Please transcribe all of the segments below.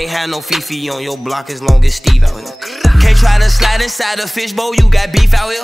Can't have no Fifi on your block as long as Steve out here. Can't try to slide inside a fishbowl, you got beef out here.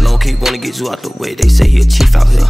Long keep wanna get you out the way, they say he a chief out here.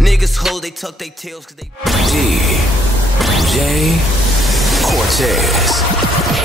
Niggas hold, they tuck their tails cause they. DJ Cortez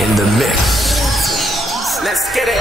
in the mix. Let's get it.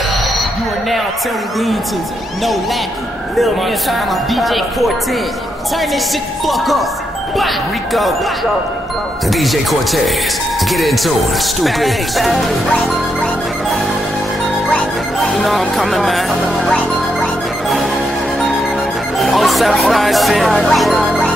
You are now tuned in to No Lacking. Lil Montana, DJ Cortez. Turn this shit the fuck up. Rico. DJ Cortez, get in tune, stupid. Bang, bang. You know I'm coming, man. Oh, shit.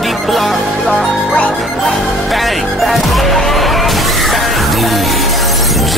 Deep block. Bang. DJ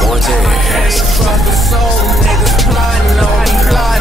Cortez. The soul, niggas plotting on me, plotting on me.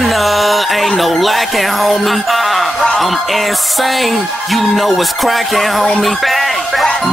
Montana, ain't no lacking, homie. I'm insane, you know it's cracking, homie.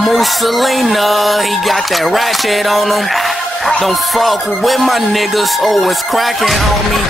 Mussolina, he got that ratchet on him. Don't fuck with my niggas, oh, it's cracking, homie.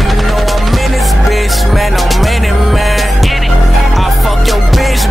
You know I'm in this bitch, man, I'm in it, man. I fuck your bitch,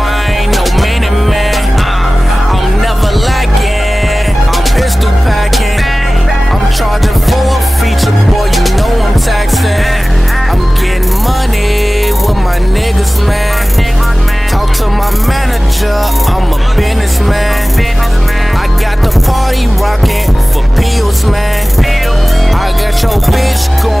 your bitch going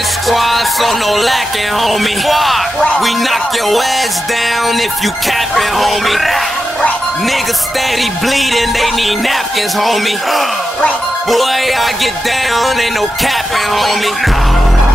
Squad, so no lacking, homie. We knock your ass down if you capping, homie. Niggas steady bleeding, they need napkins, homie. Boy, I get down, ain't no capping, homie.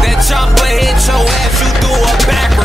That chopper hit your ass, you it backwards, homie.